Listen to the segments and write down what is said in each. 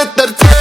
Hazretler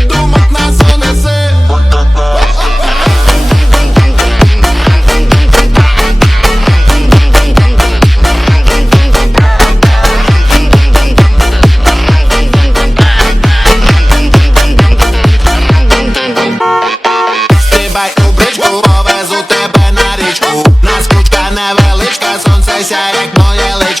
Нас кучка невеличка, сонце сяє, як моє личко.